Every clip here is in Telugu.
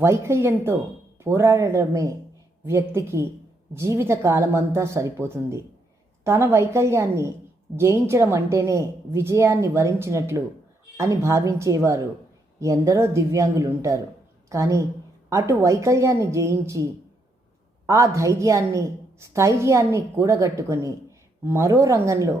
వైకల్యంతో పోరాడడమే వ్యక్తికి జీవిత కాలమంతా సరిపోతుంది. తన వైకల్యాన్ని జయించడం అంటేనే విజయాన్ని వరించినట్లు అని భావించేవారు ఎందరో దివ్యాంగులు ఉంటారు కానీ అటు వైకల్యాన్ని జయించి ఆ ధైర్యాన్ని స్థైర్యాన్ని కూడగట్టుకొని మరో రంగంలో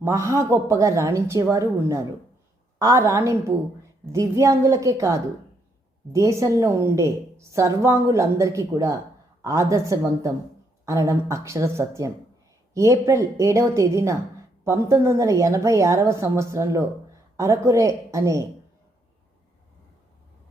మహా గొప్పగా రాణించేవారు ఉన్నారు. ఆ రాణింపు దివ్యాంగులకే కాదు దేశంలో ఉండే సర్వాంగులందరికీ కూడా ఆదర్శవంతం అనడం అక్షర సత్యం. ఏప్రిల్ ఏడవ తేదీన పంతొమ్మిది వందల ఎనభై ఆరవ సంవత్సరంలో అరకురే అనే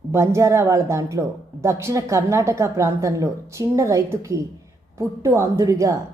బంజారా వాళ్ళ దాంట్లో దక్షిణ కర్ణాటక ప్రాంతంలో చిన్న రైతుకి పుట్టు అంధుడిగా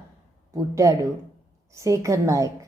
పుట్టాడు శేఖర్ నాయక్.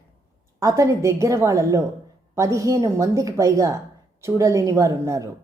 అతని దగ్గర వాళ్ళల్లో పదిహేను మందికి పైగా చూడలేని వారున్నారు.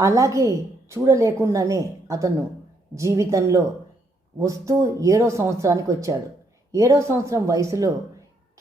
అలాగే చూడలేకుండానే అతను జీవితంలో వస్తూ ఏడో సంవత్సరానికి వచ్చాడు. ఏడో సంవత్సరం వయసులో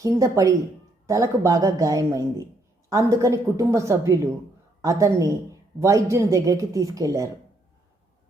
కింద పడి తలకు బాగా గాయమైంది. అందుకని కుటుంబ సభ్యులు అతన్ని వైద్యుని దగ్గరికి తీసుకెళ్ళారు.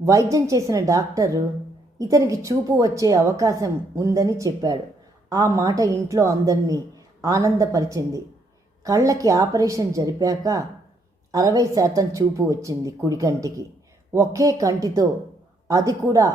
వైద్యం చేసిన డాక్టరు ఇతనికి చూపు వచ్చే అవకాశం ఉందని చెప్పాడు. ఆ మాట ఇంట్లో అందరినీ ఆనందపరిచింది. కళ్ళకి ఆపరేషన్ జరిపాక అరవై శాతం చూపు వచ్చింది కుడి కంటికి. ఒకే కంటితో అది కూడా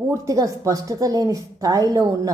పూర్తిగా స్పష్టత లేని స్థాయిలో ఉన్న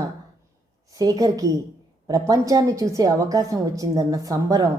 శేఖర్కి ప్రపంచాన్ని చూసే అవకాశం వచ్చిందన్న సంబరం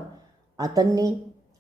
అతన్ని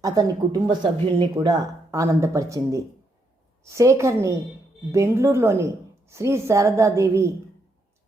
అతని కుటుంబ సభ్యుల్ని కూడా ఆనందపరిచింది. శేఖర్ని బెంగళూరులోని శ్రీ శారదాదేవి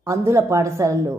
అందుల పాఠశాలలో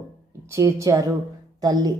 చేర్చారు తల్లి.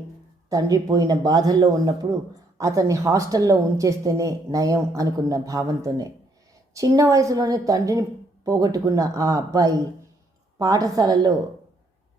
తండ్రి పోయిన బాధల్లో ఉన్నప్పుడు అతన్ని హాస్టల్లో ఉంచేస్తేనే నయం అనుకున్న భావంతోనే. చిన్న వయసులోనే తండ్రిని పోగొట్టుకున్న ఆ అబ్బాయి పాఠశాలలో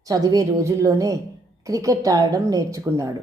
చదివే రోజుల్లోనే క్రికెట్ ఆడడం నేర్చుకున్నాడు.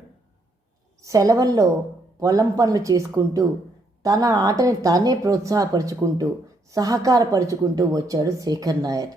సెలవుల్లో పొలం పనులు చేసుకుంటూ తన ఆటని తానే ప్రోత్సాహపరుచుకుంటూ సహకారపరుచుకుంటూ వచ్చాడు శేఖర్ నాయర్.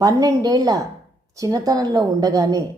పన్నెండేళ్ళ చిన్నతనంలో ఉండగానే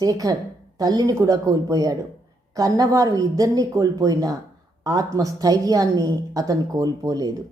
శేఖర్ తల్లిని కూడా కోల్పోయాడు. కన్నవారు ఇద్దరినీ కోల్పోయిన ఆత్మస్థైర్యాన్ని అతను కోల్పోలేదు.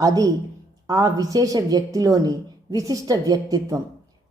అది ఆ విశేష వ్యక్తిలోని విశిష్ట వ్యక్తిత్వం.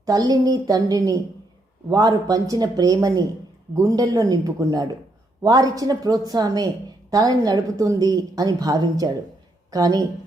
తల్లిని తండ్రిని వారు పంచిన ప్రేమని గుండెల్లో నింపుకున్నాడు. వారిచ్చిన ప్రోత్సాహమే తనని నడుపుతుంది అని భావించాడు. కానీ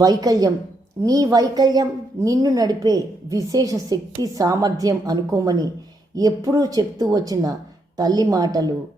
వైకల్యం నీ వైకల్యం నిన్ను నడిపే విశేష శక్తి సామర్థ్యం అనుకోమని ఎప్పుడూ చెప్తూ వచ్చిన తల్లి మాటలు.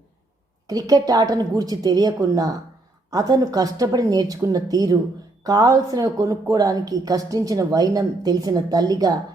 క్రికెట్ ఆటను గూర్చి తెలియకున్నా అతను కష్టపడి నేర్చుకున్న తీరు కావలసినవి కొనుక్కోవడానికి కష్టించిన వైనం తెలిసిన తల్లిగా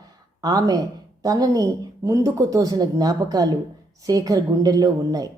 ఆమె తనని ముందుకు తోసిన జ్ఞాపకాలు శేఖర్ గుండెల్లో ఉన్నాయి.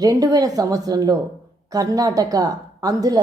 రెండు వేల సంవత్సరంలో కర్ణాటక అందుల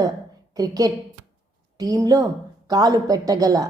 క్రికెట్ టీంలో కాలు పెట్టగల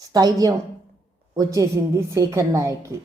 స్థైర్యం వచ్చేసింది శేఖర్ నాయక్కి.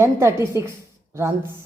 ఎన్ thirty six runs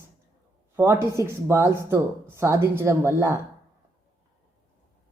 forty six బాల్స్తో సాధించడం వల్ల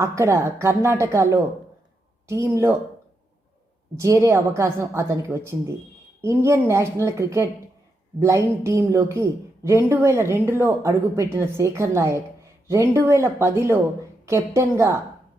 అక్కడ కర్ణాటకలో టీంలో చేరే అవకాశం అతనికి వచ్చింది. ఇండియన్ నేషనల్ క్రికెట్ బ్లైండ్ టీంలోకి రెండు వేల రెండులో అడుగుపెట్టిన శేఖర్ నాయక్ రెండు వేల పదిలో కెప్టెన్గా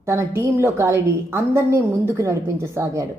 తన టీంలో కాలిడి అందరినీ ముందుకు నడిపించసాగాడు.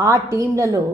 ఆ టీంలలో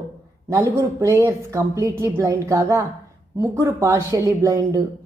నలుగురు ప్లేయర్స్ కంప్లీట్లీ బ్లైండ్ కాగా ముగ్గురు పార్షియలీ బ్లైండ్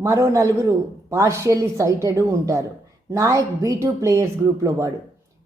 మరో నలుగురు పార్షియలీ సైటెడ్ ఉంటారు. నాయక్ బీ టూ ప్లేయర్స్ గ్రూప్లో వాడు.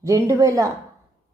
రెండు వేల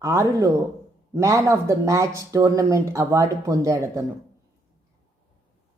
ఆరులో man of the match tournament award పొందాడు అతను.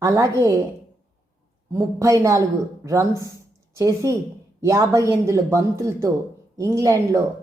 అలాగే ముప్పై నాలుగు రన్స్ చేసి యాభై ఎనిమిది బంతులతో ఇంగ్లాండ్లో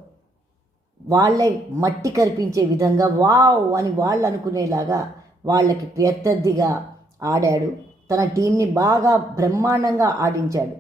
వాళ్ళే మట్టి కరిపించే విధంగా వావ్ అని వాళ్ళు అనుకునేలాగా వాళ్ళకి ప్రత్యర్థిగా ఆడాడు. తన టీంని బాగా బ్రహ్మాండంగా ఆడించాడు.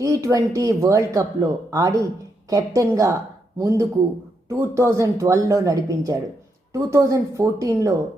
టీ ట్వంటీ వరల్డ్ కప్లో ఆడి కెప్టెన్గా ముందుకు టూ థౌజండ్ ట్వెల్వ్లో నడిపించాడు. టూ థౌజండ్ ఫోర్టీన్లో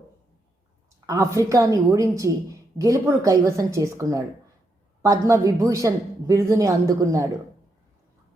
ఆఫ్రికాని ఓడించి గెలుపును కైవసం చేసుకున్నాడు. పద్మ విభూషణ్ బిరుదుని అందుకున్నాడు.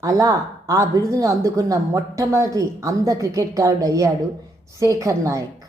అలా ఆ బిరుదుని అందుకున్న మొట్టమొదటి అంధ క్రికెట్కారుడు అయ్యాడు శేఖర్ నాయక్.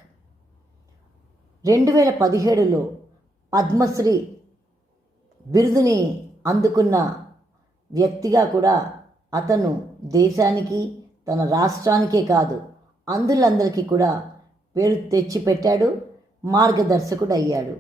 రెండు వేల పదిహేడులో పద్మశ్రీ బిరుదుని అందుకున్న వ్యక్తిగా కూడా అతను దేశానికి తన రాష్ట్రానికే కాదు అందులందరికీ కూడా పేరు తెచ్చిపెట్టాడు మార్గదర్శకుడు అయ్యాడు.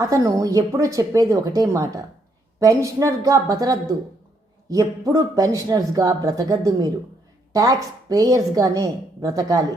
అతను ఎప్పుడూ చెప్పేది ఒకటే మాట పెన్షనర్గా బతరద్దు ఎప్పుడూ పెన్షనర్స్గా బ్రతకద్దు మీరు. ట్యాక్స్ పేయర్స్గానే బ్రతకాలి.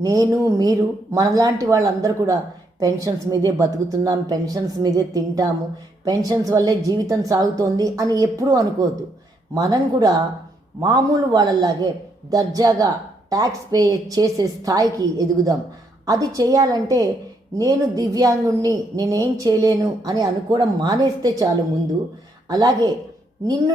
నేను మీరు మనలాంటి వాళ్ళందరూ కూడా పెన్షన్స్ మీదే బతుకుతున్నాం పెన్షన్స్ మీదే తింటాము పెన్షన్స్ వల్లే జీవితం సాగుతోంది అని ఎప్పుడూ అనుకోవద్దు. మనం కూడా మామూలు వాళ్ళలాగే దర్జాగా ట్యాక్స్ పే చేసే స్థాయికి ఎదుగుదాం. అది చేయాలంటే నేను దివ్యాంగుణ్ణి నేనేం చేయలేను అని అనుకోవడం మానేస్తే చాలు ముందు. అలాగే నిన్ను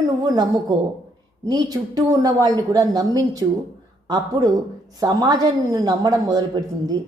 నువ్వు నమ్ముకో. నీ చుట్టూ ఉన్న వాళ్ళని కూడా నమ్మించు. అప్పుడు సమాజం నిన్ను నమ్మడం మొదలుపెడుతుంది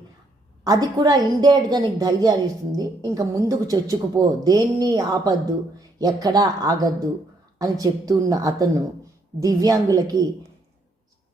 అది కూడా ఇండైరెక్ట్గా నీకు ధైర్యాన్ని ఇస్తుంది. ఇంకా ముందుకు చొచ్చుకుపో దేన్ని ఆపద్దు ఎక్కడా ఆగద్దు అని చెప్తున్న అతను దివ్యాంగులకి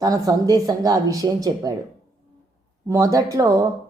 తన సందేశంగా ఆ విషయం చెప్పాడు. మొదట్లో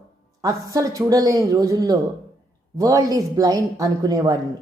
అస్సలు చూడలేని రోజుల్లో వరల్డ్ ఈజ్ బ్లైండ్ అనుకునేవాడిని.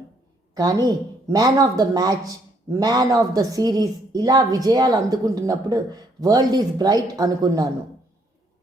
కానీ man of the match man of the series ఇలా విజయాలు అందుకుంటున్నప్పుడు వరల్డ్ ఈజ్ బ్రైట్ అనుకున్నాను.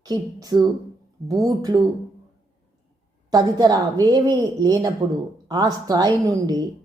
కిట్స్ బూట్లు తదితర అవేమీ లేనప్పుడు ఆ స్థాయి నుండి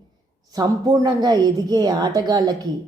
సంపూర్ణంగా ఎదిగే ఆటగాళ్ళకి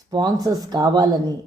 స్పాన్సర్స్ కావాలని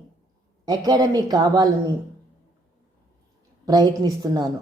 అకాడమీ కావాలని ప్రయత్నిస్తున్నాను.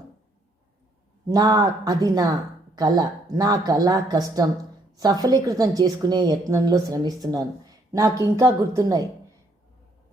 నా అది నా కళ నా కళ కష్టం. సఫలీకృతం చేసుకునే యత్నంలో శ్రమిస్తున్నాను. నాకు ఇంకా గుర్తున్నాయి.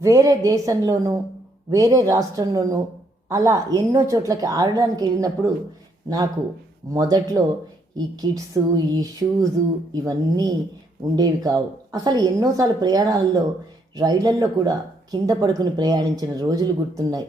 వేరే దేశంలోనూ వేరే రాష్ట్రంలోనూ అలా ఎన్నో చోట్లకి ఆడడానికి వెళ్ళినప్పుడు నాకు మొదట్లో ఈ కిట్స్ ఈ షూజు ఇవన్నీ ఉండేవి కావు. అసలు ఎన్నోసార్లు ప్రయాణాలలో రైళ్ళల్లో కూడా కింద పడుకుని ప్రయాణించిన రోజులు గుర్తున్నాయి.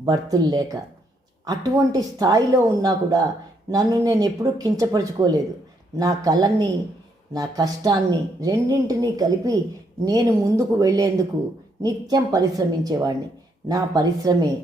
బర్తులు లేక. అటువంటి స్థాయిలో ఉన్నా కూడా నన్ను నేను ఎప్పుడూ కించపరుచుకోలేదు. నా కళని నా కష్టాన్ని రెండింటినీ కలిపి నేను ముందుకు వెళ్ళేందుకు నిత్యం పరిశ్రమించేవాడిని నా పరిశ్రమే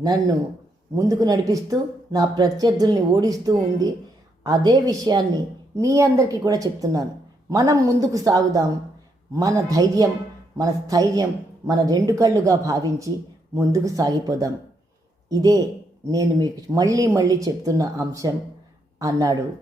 నన్ను ముందుకు నడిపిస్తూ నా ప్రత్యర్థుల్ని ఓడిస్తూ ఉంది. అదే విషయాన్ని మీ అందరికీ కూడా చెప్తున్నాను. మనం ముందుకు సాగుదాం. మన ధైర్యం మన స్థైర్యం మన రెండు కళ్ళుగా భావించి ముందుకు సాగిపోదాం. ఇదే నేను మీకు మళ్ళీ మళ్ళీ చెప్తున్న అంశం అన్నాడు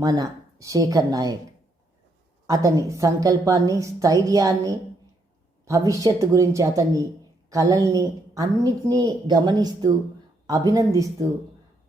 మన శేఖర్ నాయక్. అతని సంకల్పాన్ని స్థైర్యాన్ని భవిష్యత్తు గురించి అతన్ని కళల్ని అన్నిటినీ గమనిస్తూ అభినందిస్తూ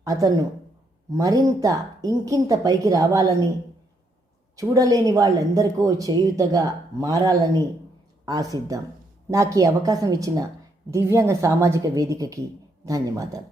అతను మరింత ఇంకింత పైకి రావాలని చూడలేని వాళ్ళందరికో చేయూతగా మారాలని ఆశిద్దాం. నాకు ఈ అవకాశం ఇచ్చిన దివ్యాంగ సామాజిక వేదికకి ధన్యవాదాలు.